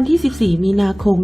วันที่ 14 มีนาคม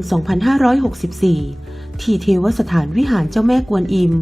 2564 ที่เทวสถานวิหารเจ้าแม่กวนอิม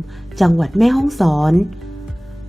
จังหวัดแม่ฮ่องสอน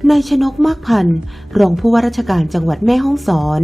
นายชนกมากพันธ์รองผู้ว่าราชการจังหวัดแม่ฮ่องสอน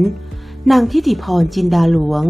นางทิติพรจินดาหลวง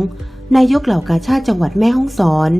นายกเหล่ากาชาติจังหวัดแม่ฮ่องสอน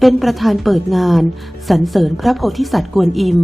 เป็นประธานเปิดงานสรรเสริญพระโพธิสัตว์กวนอิม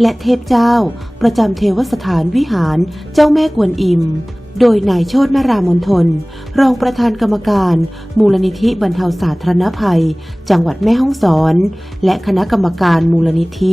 และเทพเจ้า ประจำเทวสถานวิหารเจ้าแม่กวนอิม โดยนายโชตนารามนทน รองประธานกรรมการ มูลนิธิบรรเทาสาธารณภัย จังหวัดแม่ฮ่องสอน และคณะกรรมการมูลนิธิ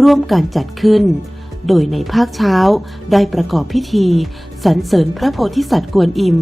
ร่วมกันจัดขึ้น โดยในภาคเช้าได้ประกอบพิธีสรรเสริญพระโพธิสัตว์กวนอิม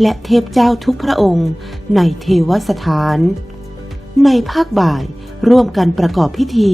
และเทพเจ้าทุกพระองค์ ในเทวสถาน ในภาคบ่ายร่วมกันประกอบพิธี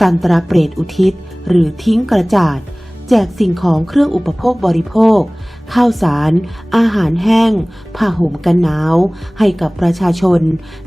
ตันตราเปรตอุทิศ หรือทิ้งกระจาด แจกสิ่งของเครื่องอุปโภคบริโภค ข้าวสาร อาหารแห้ง ผ้าห่มกันหนาว ให้กับประชาชน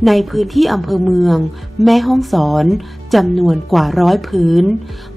ในพื้นที่อำเภอเมือง แม่ห้องสอนจำนวนกว่าร้อยพื้น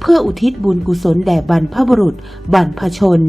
เพื่ออุทิศบุญกุศลแด่บรรพบุรุษ บรรพชน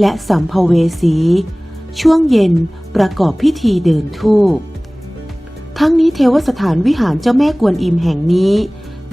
และสัมภเวสี ช่วงเย็นประกอบพิธีเดินทูปทั้งนี้เทวสถานวิหารเจ้าแม่กวนอิมแห่งนี้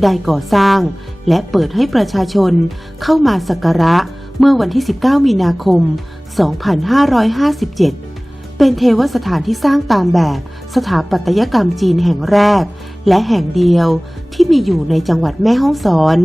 ได้ก่อสร้าง และเปิดให้ประชาชนเข้ามาสักการะเมื่อวันที่ 19 มีนาคม 2557 เป็นเทวสถานที่สร้างตามแบบสถาปัตยกรรมจีนแห่งแรก และแห่งเดียวที่มีอยู่ในจังหวัดแม่ฮ่องสอน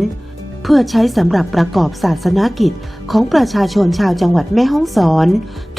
เพื่อใช้สำหรับประกอบศาสนากิจของประชาชนชาวจังหวัดแม่ฮ่องสอน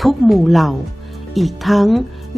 ทุกหมู่เหล่า อีกทั้ง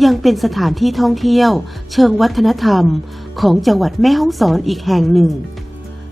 ยังเป็นสถานที่ท่องเที่ยว เชิงวัฒนธรรม ของจังหวัดแม่ฮ่องสอนอีกแห่งหนึ่ง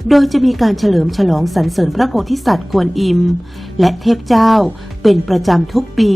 โดยจะมีการเฉลิมฉลองสรรเสริญพระโพธิสัตว์กวนอิม และเทพเจ้าเป็นประจำทุกปี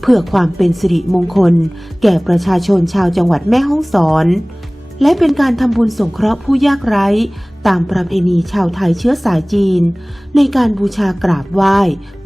เพื่อความเป็นสิริมงคล แก่ประชาชนชาวจังหวัดแม่ฮ่องสอน และเป็นการทำบุญสงเคราะห์ผู้ยากไร้ ตามประเพณีชาวไทยเชื้อสายจีน ในการบูชากราบไหว้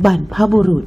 บรรพบุรุษ